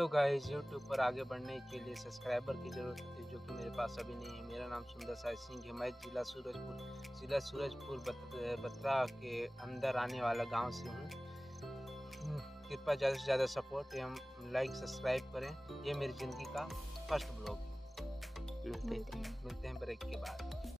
ऊपर आगे बढ़ने के लिए सब्सक्राइबर की ज़रूरत होती है जो कि मेरे पास अभी नहीं है। मेरा नाम सुंदर साय सिंह है। मैं जिला सूरजपुर जिला सूरजपुर बत्रा के अंदर आने वाला गाँव से हूँ। हम्म, कृपया ज़्यादा से ज़्यादा सपोर्ट एवं लाइक सब्सक्राइब करें। ये मेरी ज़िंदगी का फ़र्स्ट ब्लॉग है मिलते हैं। मिलते हैं ब्रेक के बाद।